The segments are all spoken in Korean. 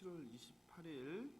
7월 28일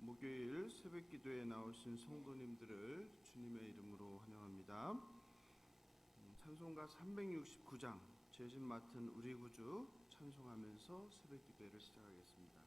목요일 새벽 기도에 나오신 성도님들을 주님의 이름으로 환영합니다. 음, 찬송가 369장 죄진 맡은 우리 구주 찬송하면서 새벽 기도회를 시작하겠습니다.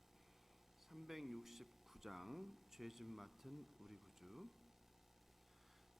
369장 죄진 맡은 우리 구주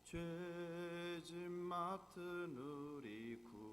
죄진 맡은 우리 구주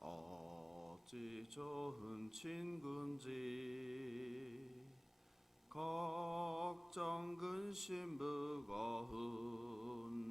어찌 좋은 친군지 걱정 근심 무거운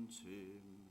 짐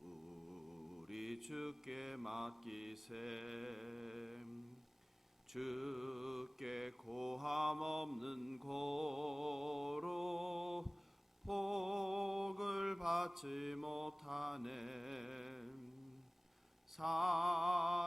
우리 주께 맡기셈. 주께 고함 없는 고로 복을 받지 못하네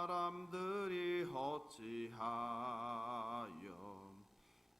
사람들이 어찌하여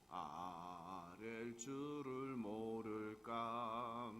아랠 줄을 모를까?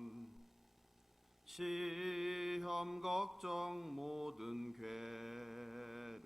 시험 걱정 모든 괴로움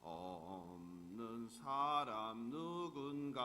없는 사람 누군가?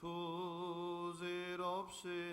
부질없이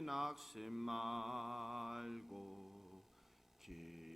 낙심 말고 기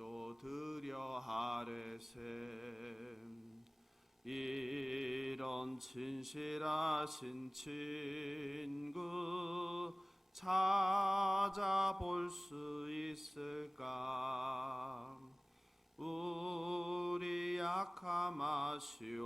도드려 하래셈. 이런 진실하신 친구 찾아볼 수 있을까? 우리 약함 아시오니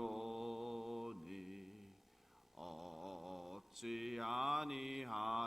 어찌 아니하릴까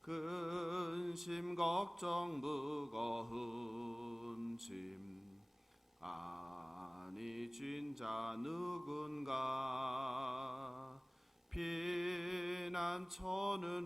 근심 걱정 무거운 짐. 아니 진자 누군가 피난처는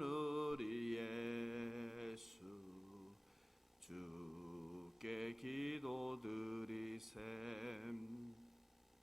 우리 예수 주께 기도드리셈.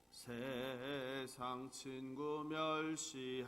세상 친구 멸시하고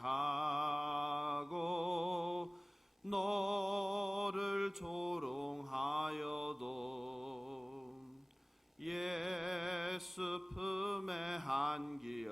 너를 조롱하여도 예수 품에 안기어서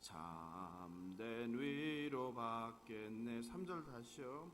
참된 위로 받겠네. 3절 다시요.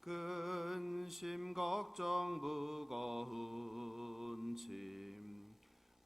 근심 걱정 무거운 짐.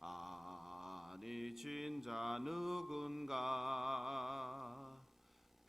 아니 진자 누군가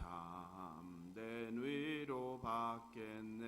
참된 위로 받겠네.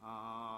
아멘.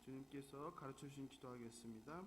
주님께서 가르쳐 주신 기도하겠습니다.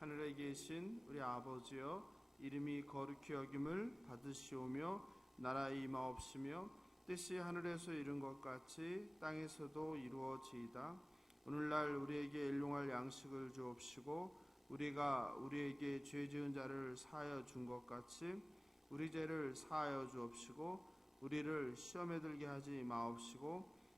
하늘에 계신 우리 아버지여 이름이 거룩히 여김을 받으시오며 나라의 임하옵시며 뜻이 하늘에서 이룬 것 같이 땅에서도 이루어지이다. 오늘날 우리에게 일용할 양식을 주옵시고 우리가 우리에게 죄 지은 자를 사하여 준 것 같이 우리 죄를 사하여 주옵시고 우리를 시험에 들게 하지 마옵시고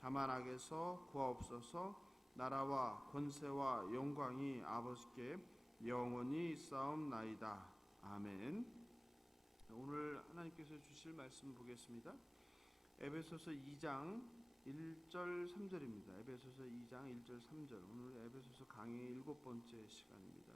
다만 악에서 구하옵소서 나라와 권세와 영광이 아버지께 영원히 있사옵나이다 아멘 오늘 하나님께서 주실 말씀 보겠습니다 에베소서 2장 1절 3절입니다. 에베소서 2장 1절 3절. 오늘 에베소서 강의 일곱 번째 시간입니다.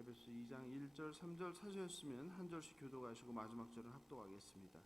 에베소 2장 1절 3절 찾으셨으면 한 절씩 교도하시고 마지막 절은 합독하겠습니다.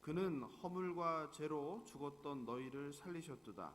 그는 허물과 죄로 죽었던 너희를 살리셨도다.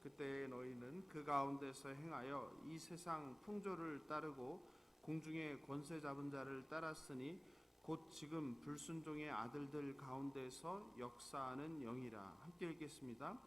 그때 너희는 그 가운데서 행하여 이 세상 풍조를 따르고 공중의 권세 잡은 자를 따랐으니 곧 지금 불순종의 아들들 가운데서 역사하는 영이라 함께 읽겠습니다.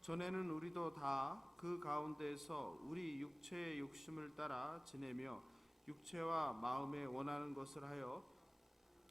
전에는 우리도 다 그 가운데서 우리 육체의 욕심을 따라 지내며 육체와 마음에 원하는 것을 하여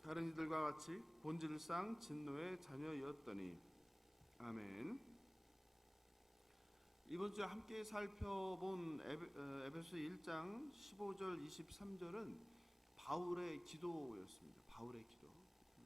다른 이들과 같이 본질상 진노의 자녀였더니 아멘. 이번 주에 함께 살펴본 어, 에베소 1장 15절 23절은 바울의 기도였습니다. 바울의 기도.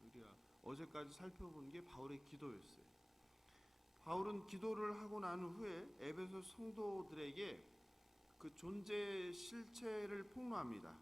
우리가 어제까지 살펴본 게 바울의 기도였어요. 바울은 기도를 하고 난 후에 에베소 성도들에게 그 존재 실체를 폭로합니다.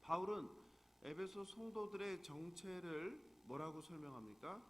바울은 에베소 성도들의 정체를 뭐라고 설명합니까?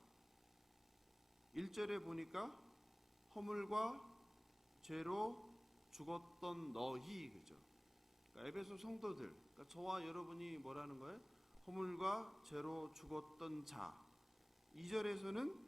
1절에 보니까 허물과 죄로 죽었던 너희 그죠? 그러니까 에베소 성도들, 그러니까 저와 여러분이 뭐라는 거예요? 허물과 죄로 죽었던 자. 2절에서는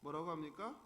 뭐라고 합니까?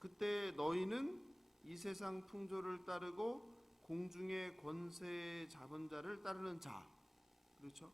그때 너희는 이 세상 풍조를 따르고 공중의 권세 잡은 자를 따르는 자. 그렇죠?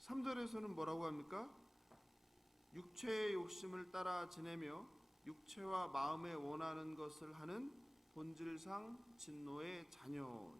3절에서는 뭐라고 합니까? 육체의 욕심을 따라 지내며 육체와 마음에 원하는 것을 하는 본질상 진노의 자녀.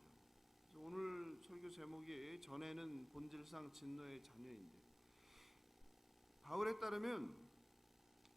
오늘 설교 제목이 전에는 본질상 진노의 자녀인데 바울에 따르면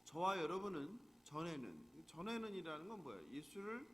저와 여러분은 전에는 전에는이라는 건 뭐예요? 예수를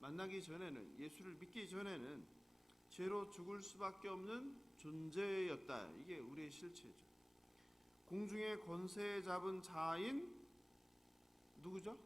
만나기 전에는 예수를 믿기 전에는 죄로 죽을 수밖에 없는 존재였다. 이게 우리의 실체죠. 공중의 권세 잡은 자인 누구죠?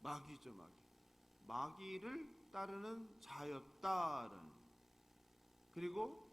마귀죠, 마귀. 마귀를 따르는 자였다라는. 그리고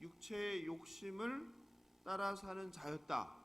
육체의 욕심을 따라 사는 자였다.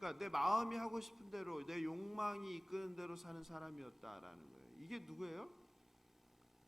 그러니까 내 마음이 하고 싶은 대로 내 욕망이 이끄는 대로 사는 사람이었다라는 거예요. 이게 누구예요?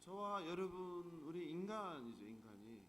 저와 여러분 우리 인간이죠, 인간이.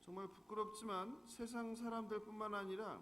정말 부끄럽지만 세상 사람들뿐만 아니라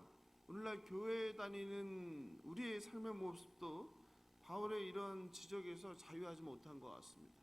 오늘날 교회에 다니는 우리의 삶의 모습도 바울의 이런 지적에서 자유하지 못한 것 같습니다.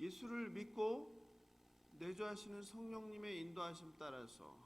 예수를 믿고 내주하시는 성령님의 인도하심 따라서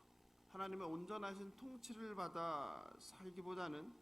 하나님의 온전하신 통치를 받아 살기보다는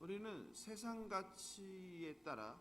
우리는 세상 가치에 따라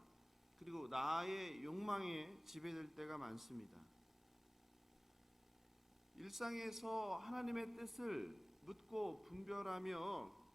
그리고 나의 욕망에 지배될 때가 많습니다. 일상에서 하나님의 뜻을 묻고 분별하며 어,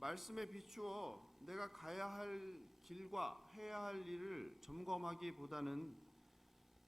말씀에 비추어 내가 가야 할 길과 해야 할 일을 점검하기보다는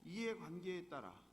이해관계에 따라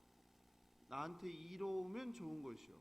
나한테 이로우면 좋은 것이요.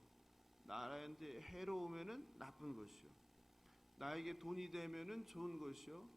나한테 해로우면은 나쁜 것이요. 나에게 돈이 되면은 좋은 것이요.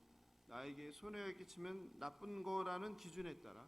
나에게 손해가 끼치면 나쁜 거라는 기준에 따라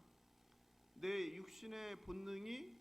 내 육신의 본능이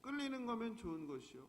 끌리는 거면 좋은 것이요.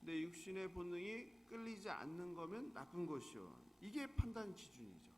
내 육신의 본능이 끌리지 않는 거면 나쁜 것이요. 이게 판단 기준이죠.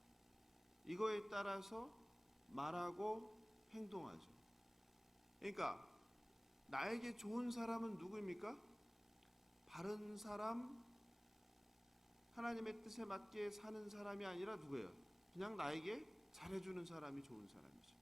이거에 따라서 말하고 행동하죠. 그러니까 나에게 좋은 사람은 누구입니까? 바른 사람, 하나님의 뜻에 맞게 사는 사람이 아니라 누구예요? 그냥 나에게 잘해주는 사람이 좋은 사람이죠.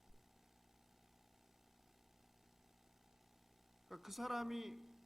그러니까 그 사람이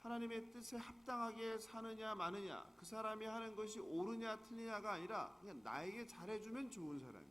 하나님의 뜻에 합당하게 사느냐 마느냐, 그 사람이 하는 것이 옳으냐 틀리냐가 아니라 그냥 나에게 잘해주면 좋은 사람이.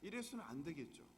이래서는 안 되겠죠.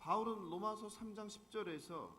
바울은 로마서 3장 10절에서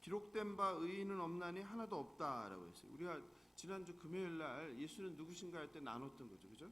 기록된 바 의인은 없나니 하나도 없다라고 했어요. 우리가 지난주 금요일 날 예수는 누구신가 할 때 나눴던 거죠. 그죠?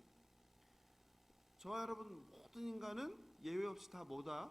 저와 여러분 모든 인간은 예외 없이 다 뭐다?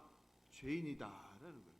죄인이다라는 거예요.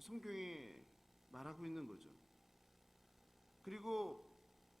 성경에 말하고 있는 거죠. 그리고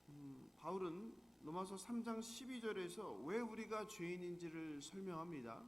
음, 바울은 로마서 3장 12절에서 왜 우리가 죄인인지를 설명합니다.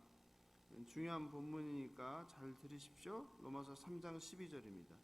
중요한 본문이니까 잘 들으십시오. 로마서 3장 12절입니다.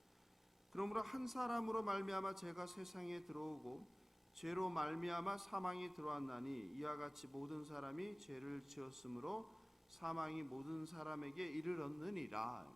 그러므로 한 사람으로 말미암아 죄가 세상에 들어오고 죄로 말미암아 사망이 들어왔나니 이와 같이 모든 사람이 죄를 지었으므로 사망이 모든 사람에게 이르렀느니라.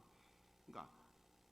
그러니까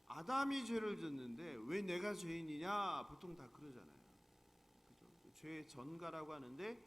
아담이 죄를 졌는데 왜 내가 죄인이냐 보통 다 그러잖아요. 그죠? 죄의 전가라고 하는데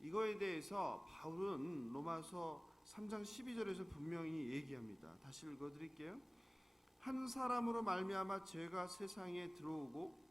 이거에 대해서 바울은 로마서 3장 12절에서 분명히 얘기합니다. 다시 읽어 드릴게요. 한 사람으로 말미암아 죄가 세상에 들어오고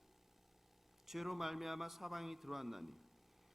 죄로 말미암아 사방이 들어왔나니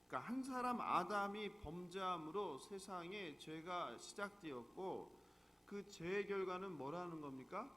그러니까 한 사람 아담이 범죄함으로 세상에 죄가 시작되었고 그 죄의 결과는 뭐라는 겁니까?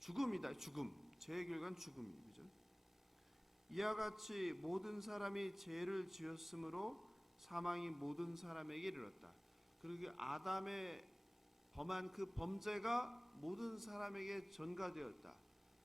죽음이다. 죽음. 죄의 결과는 죽음이 그죠? 이와 같이 모든 사람이 죄를 지었으므로 사망이 모든 사람에게 이르렀다. 그리고 아담의 범한 그 범죄가 모든 사람에게 전가되었다.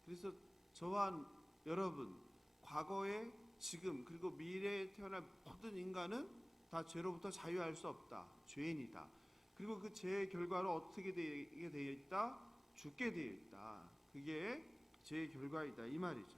그래서 저와 여러분 과거에 지금 그리고 미래에 태어날 모든 인간은 다 죄로부터 자유할 수 없다. 죄인이다. 그리고 그 죄의 결과로 어떻게 되게 되어 있다? 죽게 되어 있다. 그게 죄의 결과이다. 이 말이죠.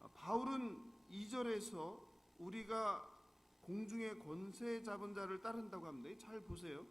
아, 바울은 2절에서 우리가 공중의 권세 잡은 자를 따른다고 합니다. 잘 보세요.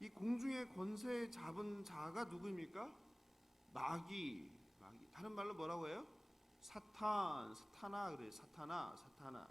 이 공중의 권세 잡은 자가 누구입니까? 마귀, 마귀. 다른 말로 뭐라고 해요? 사탄, 사타나 그래. 사타나, 사타나.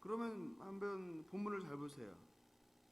그러면 한번 본문을 잘 보세요.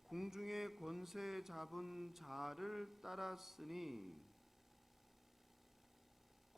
공중의 권세 잡은 자를 따랐으니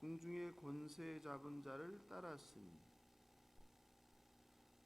공중의 권세 잡은 자를 따랐으니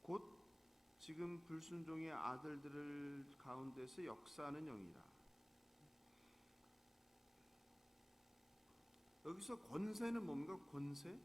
곧 지금 불순종의 아들들을 가운데서 역사하는 영이라. 여기서 권세는 뭡니까? 권세?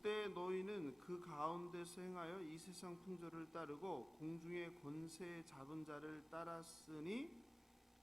그때 너희는 그 가운데서 행하여 이 세상 풍조를 따르고 공중의 권세 잡은 자를 따랐으니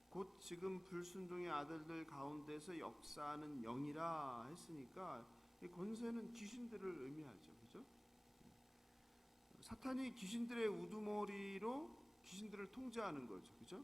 곧 지금 불순종의 아들들 가운데서 역사하는 영이라 했으니까 이 권세는 귀신들을 의미하죠. 그죠? 사탄이 귀신들의 우두머리로 귀신들을 통제하는 거죠. 그죠?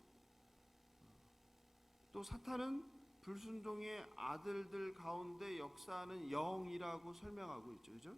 또 사탄은 불순종의 아들들 가운데 역사하는 영이라고 설명하고 있죠. 그죠?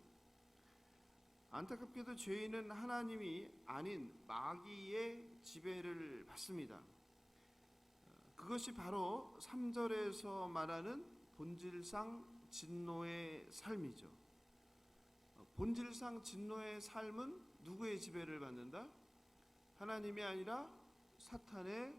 안타깝게도 죄인은 하나님이 아닌 마귀의 지배를 받습니다. 그것이 바로 3절에서 말하는 본질상 진노의 삶이죠. 본질상 진노의 삶은 누구의 지배를 받는다? 하나님이 아니라 사탄의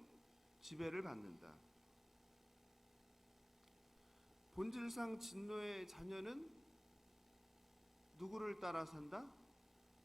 지배를 받는다. 본질상 진노의 자녀는 누구를 따라 산다?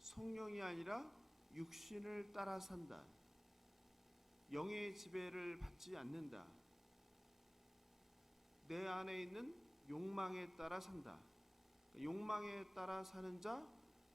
성령이 아니라 육신을 따라 산다. 영의 지배를 받지 않는다. 내 안에 있는 욕망에 따라 산다. 욕망에 따라 사는 자,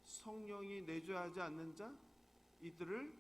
성령이 내주하지 않는 자, 이들을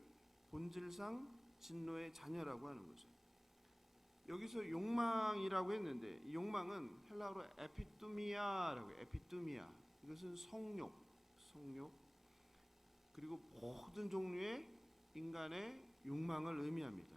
본질상 진노의 자녀라고 하는 거죠. 여기서 욕망이라고 했는데 이 욕망은 헬라어로 에피뚜미아라고 해요. 에피뚜미아. 이것은 성욕, 성욕. 그리고 모든 종류의 인간의 욕망을 의미합니다.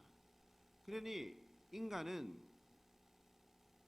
그러니 인간은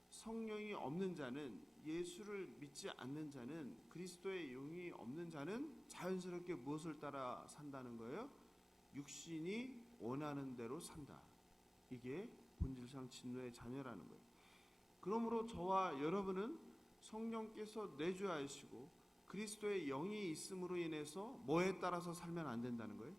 성령이 없는 자는 예수를 믿지 않는 자는 그리스도의 용이 없는 자는 자연스럽게 무엇을 따라 산다는 거예요? 육신이 원하는 대로 산다. 이게 본질상 진노의 자녀라는 거예요. 그러므로 저와 여러분은 성령께서 내주하시고 그리스도의 영이 있음으로 인해서 뭐에 따라서 살면 안 된다는 거예요?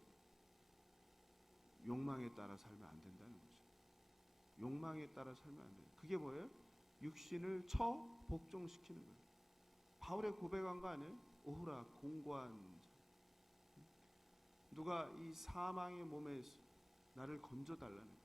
욕망에 따라 살면 안 된다는 거죠. 욕망에 따라 살면 안 돼요. 그게 뭐예요? 육신을 처 복종시키는 거예요. 바울의 고백한 거 아니에요? 오후라 공고한 자. 누가 이 사망의 몸에서 나를 건져달라는 거예요.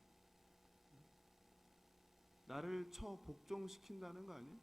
나를 처 복종시킨다는 거 아니에요?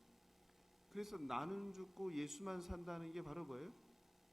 그래서 나는 죽고 예수만 산다는 게 바로 뭐예요?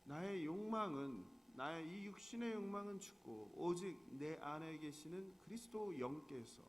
나의 욕망은 나의 이 육신의 욕망은 죽고 오직 내 안에 계시는 그리스도 영께서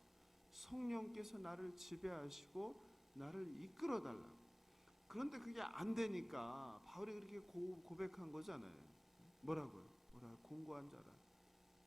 성령께서 나를 지배하시고 나를 이끌어 달라고. 그런데 그게 안 되니까 바울이 그렇게 고, 고백한 거잖아요. 뭐라고요? 뭐라 공고한 자라.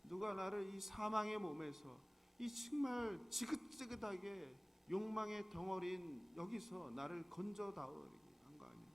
누가 나를 이 사망의 몸에서 이 정말 지긋지긋하게 욕망의 덩어리인 여기서 나를 건져다오 한거 아니에요.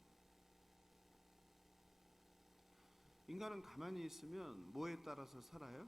인간은 가만히 있으면 뭐에 따라서 살아요?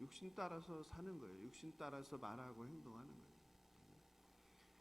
육신 따라서 사는 거예요. 육신 따라서 말하고 행동하는 거예요.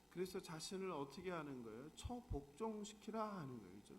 그래서 자신을 어떻게 하는 거예요? 처복종시키라 하는 거예요. 그죠?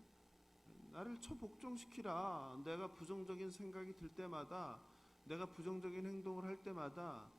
나를 처복종시키라. 내가 부정적인 생각이 들 때마다 내가 부정적인 행동을 할 때마다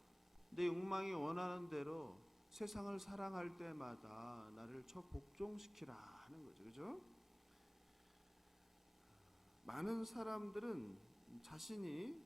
내 욕망이 원하는 대로 세상을 사랑할 때마다 나를 처복종시키라 하는 거죠. 그죠? 많은 사람들은 자신이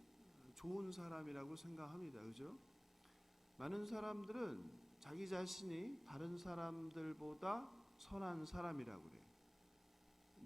좋은 사람이라고 생각합니다. 그죠? 많은 사람들은 자기 자신이 다른 사람들보다 선한 사람이라고 그래요.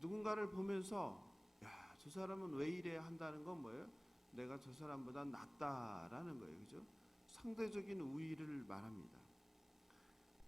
누군가를 보면서 야, 저 사람은 왜 이래 한다는 건 뭐예요? 내가 저 사람보다 낫다라는 거예요. 그죠? 상대적인 우위를 말합니다.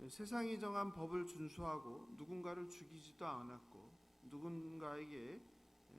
세상이 정한 법을 준수하고 누군가를 죽이지도 않았고 누군가에게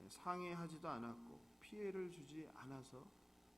상해하지도 않았고 피해를 주지 않아서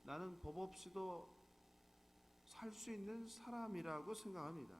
나는 법 없이도 살 수 있는 사람이라고 생각합니다.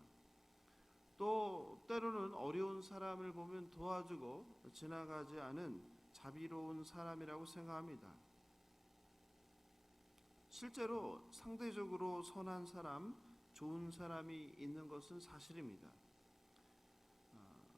또 때로는 어려운 사람을 보면 도와주고 지나가지 않은 자비로운 사람이라고 생각합니다. 실제로 상대적으로 선한 사람, 좋은 사람이 있는 것은 사실입니다.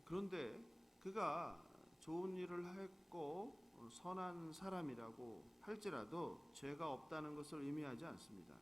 그런데 그가 좋은 일을 했고 선한 사람이라고 할지라도 죄가 없다는 것을 의미하지 않습니다.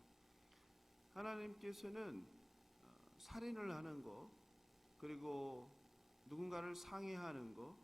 하나님께서는 살인을 하는 것 그리고 누군가를 상해하는 것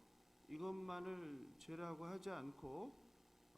이것만을 죄라고 하지 않고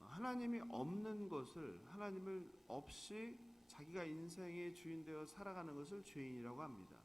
하나님이 없는 것을 하나님을 없이 자기가 인생의 주인 되어 살아가는 것을 죄인이라고 합니다.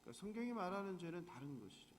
그러니까 성경이 말하는 죄는 다른 것이죠.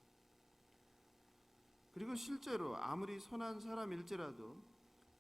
그리고 실제로 아무리 선한 사람일지라도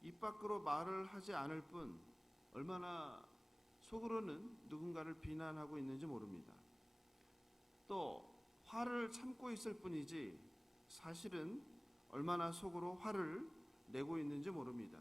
입 밖으로 말을 하지 않을 뿐 얼마나 속으로는 누군가를 비난하고 있는지 모릅니다. 또 화를 참고 있을 뿐이지 사실은 얼마나 속으로 화를 내고 있는지 모릅니다.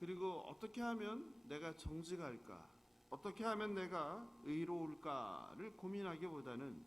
그리고 어떻게 하면 내가 정직할까? 어떻게 하면 내가 의로울까를 고민하기보다는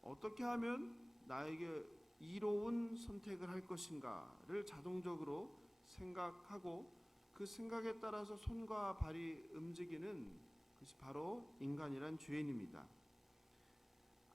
어떻게 하면 나에게 이로운 선택을 할 것인가를 자동적으로 생각하고 그 생각에 따라서 손과 발이 움직이는 것이 바로 인간이란 죄인입니다.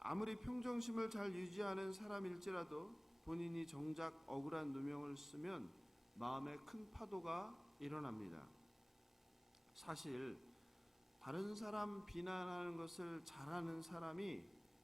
아무리 평정심을 잘 유지하는 사람일지라도 본인이 정작 억울한 누명을 쓰면 마음에 큰 파도가 일어납니다. 사실 다른 사람 비난하는 것을 잘하는 사람이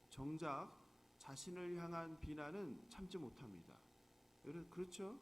정작 자신을 향한 비난은 참지 못합니다. 그렇죠?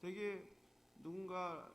되게 누군가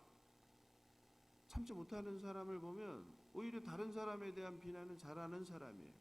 참지 못하는 사람을 보면 오히려 다른 사람에 대한 비난은 잘하는 사람이에요.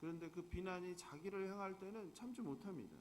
그런데 그 비난이 자기를 향할 때는 참지 못합니다.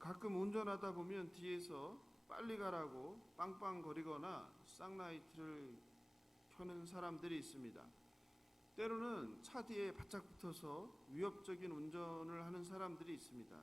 가끔 운전하다 보면 뒤에서 빨리 가라고 빵빵거리거나 쌍라이트를 켜는 사람들이 있습니다. 때로는 차 뒤에 바짝 붙어서 위협적인 운전을 하는 사람들이 있습니다.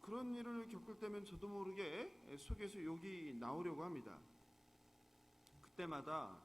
그런 일을 겪을 때면 저도 모르게 속에서 욕이 나오려고 합니다. 그때마다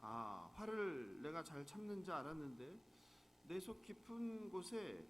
아 화를 내가 잘 참는 줄 알았는데 내 속 깊은 곳에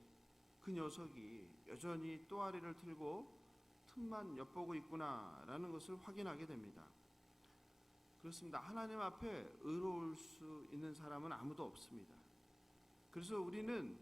그 녀석이 여전히 또아리를 틀고 틈만 엿보고 있구나라는 것을 확인하게 됩니다. 그렇습니다. 하나님 앞에 의로울 수 있는 사람은 아무도 없습니다. 그래서 우리는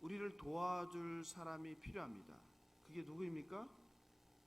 우리를 도와줄 사람이 필요합니다. 그게 누구입니까?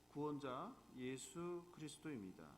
구원자 예수 그리스도입니다.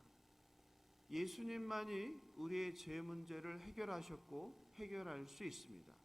예수님만이 우리의 죄 문제를 해결하셨고 해결할 수 있습니다.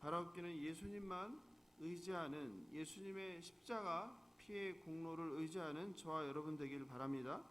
바라옵기는 예수님만 의지하는 예수님의 십자가 피의 공로를 의지하는 저와 여러분 되길 바랍니다.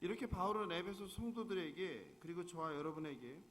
이렇게 바울은 에베소 성도들에게 그리고 저와 여러분에게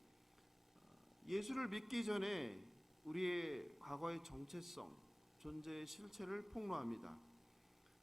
예수를 믿기 전에 우리의 과거의 정체성, 존재의 실체를 폭로합니다.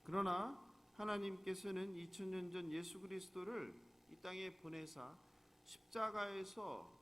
그러나 하나님께서는 2000년 전 예수 그리스도를 이 땅에 보내사 십자가에서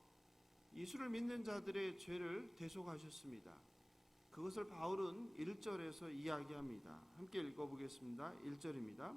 예수를 믿는 자들의 죄를 대속하셨습니다. 그것을 바울은 1절에서 이야기합니다. 함께 읽어보겠습니다. 1절입니다.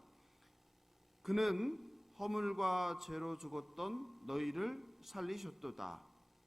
그는 허물과 죄로 죽었던 너희를 살리셨도다.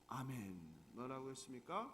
아멘. 뭐라고 했습니까?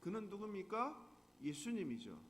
그는 누굽니까? 예수님이죠.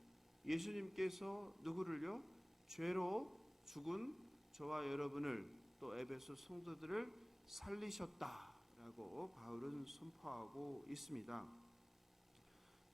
예수님께서 누구를요? 죄로 죽은 저와 여러분을 또 에베소 성도들을 살리셨다 라고 바울은 선포하고 있습니다.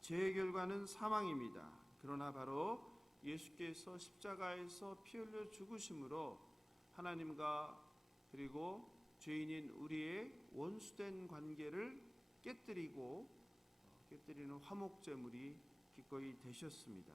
죄의 결과는 사망입니다. 그러나 바로 예수께서 십자가에서 피 흘려 죽으심으로 하나님과 그리고 죄인인 우리의 원수된 관계를 깨뜨리고 깨뜨리는 화목제물이 기꺼이 되셨습니다.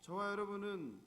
저와 여러분은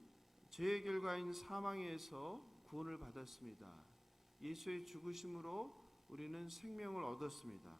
죄의 결과인 사망에서 구원을 받았습니다. 예수의 죽으심으로 우리는 생명을 얻었습니다.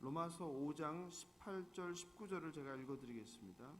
로마서 5장 18절 19절을 제가 읽어드리겠습니다.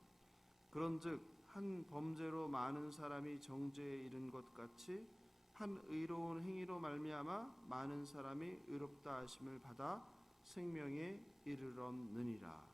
그런즉 한 범죄로 많은 사람이 정죄에 이른 것 같이 한 의로운 행위로 말미암아 많은 사람이 의롭다 하심을 받아 생명에 이르렀느니라.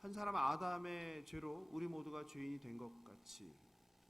한 사람 아담의 죄로 우리 모두가 죄인이 된 것 같이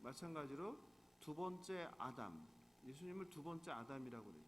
마찬가지로 두 번째 아담 예수님을 두 번째 아담이라고 그래요.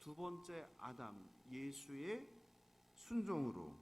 두 번째 아담 예수의 순종으로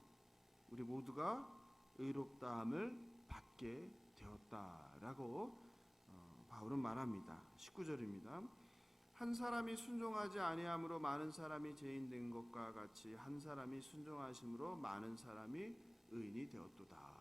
우리 모두가 의롭다함을 받게 되었다라고 어, 바울은 말합니다. 19절입니다. 한 사람이 순종하지 아니함으로 많은 사람이 죄인 된 것과 같이 한 사람이 순종하심으로 많은 사람이 의인이 되었도다.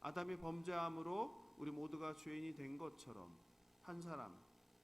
아담이 범죄함으로 우리 모두가 죄인이 된 것처럼 한 사람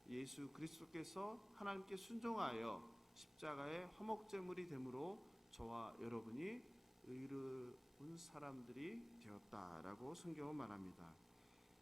예수 그리스도께서 하나님께 순종하여 십자가의 화목제물이 되므로 저와 여러분이 의로운 사람들이 되었다라고 성경은 말합니다.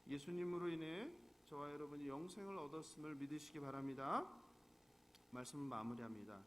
예수님으로 인해 저와 여러분이 영생을 얻었음을 믿으시기 바랍니다. 말씀을 마무리합니다.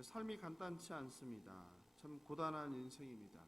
삶이 간단치 않습니다. 참 고단한 인생입니다.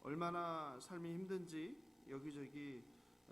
얼마나 삶이 힘든지 여기저기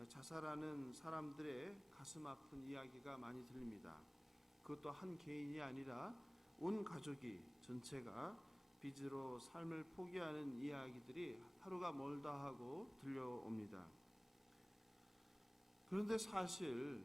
자살하는 사람들의 가슴 아픈 이야기가 많이 들립니다. 그것도 한 개인이 아니라 온 가족이 전체가 빚으로 삶을 포기하는 이야기들이 하루가 멀다 하고 들려옵니다. 그런데 사실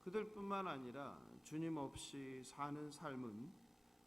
그들뿐만 아니라 주님 없이 사는 삶은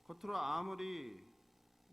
겉으로 아무리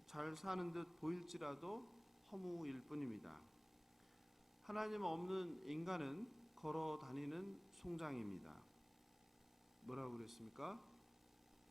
잘 사는 듯 보일지라도 허무일 뿐입니다. 하나님 없는 인간은 걸어 다니는 송장입니다. 뭐라고 그랬습니까?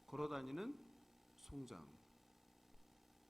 걸어 다니는 송장.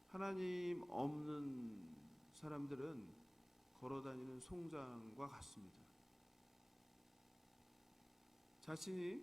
하나님 없는 사람들은 걸어 다니는 송장과 같습니다. 자신이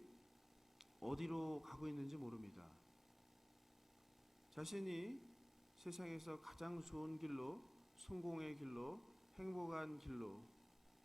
어디로 가고 있는지 모릅니다. 자신이 세상에서 가장 좋은 길로, 성공의 길로, 행복한 길로,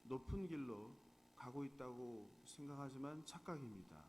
높은 길로 가고 있다고 생각하지만 착각입니다.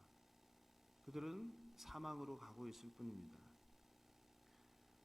그들은 사망으로 가고 있을 뿐입니다.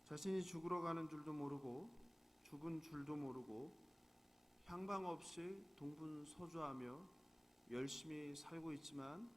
자신이 죽으러 가는 줄도 모르고 죽은 줄도 모르고 향방 없이 동분서주하며 열심히 살고 있지만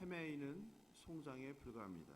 헤매이는 송장에 불과합니다.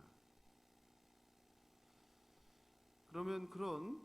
그러면 그런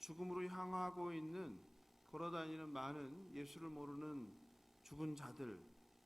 죽음으로 향하고 있는 걸어다니는 많은 예수를 모르는 죽은 자들,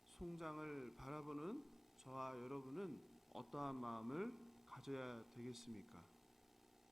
송장을 바라보는 저와 여러분은 어떠한 마음을 가져야 되겠습니까?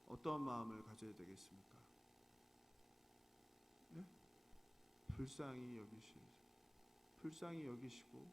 어떠한 마음을 가져야 되겠습니까? 네? 불쌍히 여기시 불쌍히 여기시고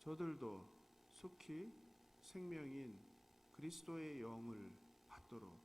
저들도 속히 생명인 그리스도의 영을 받도록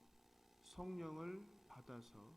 성령을 받아서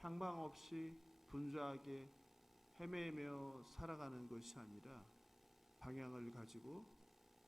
향방 없이 분주하게 헤매며 살아가는 것이 아니라 방향을 가지고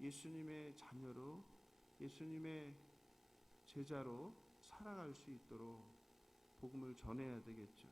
예수님의 자녀로 예수님의 제자로 살아갈 수 있도록 복음을 전해야 되겠죠.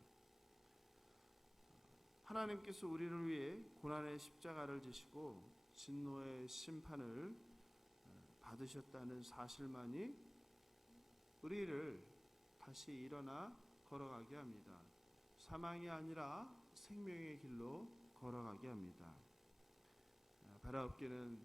하나님께서 우리를 위해 고난의 십자가를 지시고 진노의 심판을 어, 받으셨다는 사실만이 우리를 다시 일어나 걸어가게 합니다. 사망이 아니라 생명의 길로 걸어가게 합니다. 아, 바라옵기는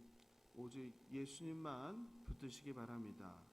오직 예수님만 붙드시기 바랍니다.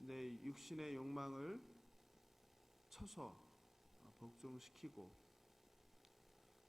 내 육신의 욕망을 쳐서 복종시키고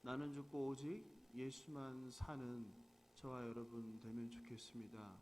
나는 죽고 오직 예수만 사는 저와 여러분 되면 좋겠습니다.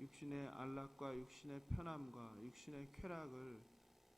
육신의 안락과 육신의 편함과 육신의 쾌락을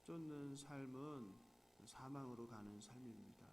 쫓는 삶은 사망으로 가는 삶입니다.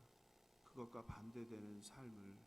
그것과 반대되는 삶을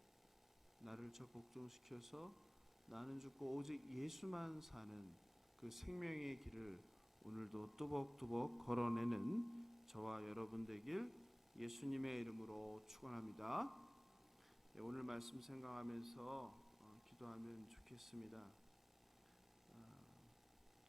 나를 저 복종시켜서 나는 죽고 오직 예수만 사는 그 생명의 길을 오늘도 뚜벅뚜벅 걸어내는 저와 여러분 되길 예수님의 이름으로 축원합니다. 네, 오늘 말씀 생각하면서 어, 기도하면 좋겠습니다. 어,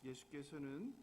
예수께서는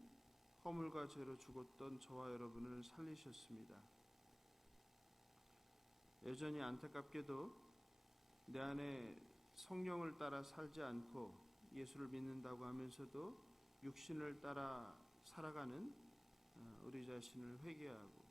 허물과 죄로 죽었던 저와 여러분을 살리셨습니다. 여전히 안타깝게도 내 안에 성령을 따라 살지 않고 예수를 믿는다고 하면서도 육신을 따라 살아가는 어, 우리 자신을 회개하고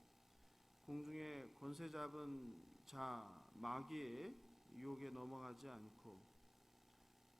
공중에 권세 잡은 자 마귀의 유혹에 넘어가지 않고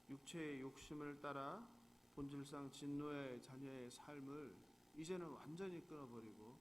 육체의 욕심을 따라 본질상 진노의 자녀의 삶을 이제는 완전히 끊어버리고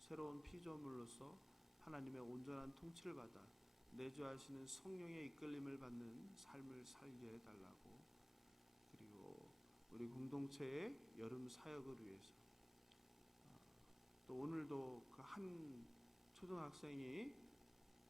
새로운 피조물로서 하나님의 온전한 통치를 받아 내주하시는 성령의 이끌림을 받는 삶을 살게 해달라고 우리 공동체의 여름 사역을 위해서 어, 또 오늘도 그 한 초등학생이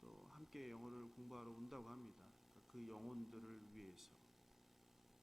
또 함께 영어를 공부하러 온다고 합니다. 그 영혼들을 위해서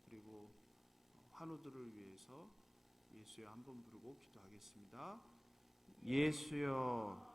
그리고 환우들을 위해서 예수여 한번 부르고 기도하겠습니다. 예수여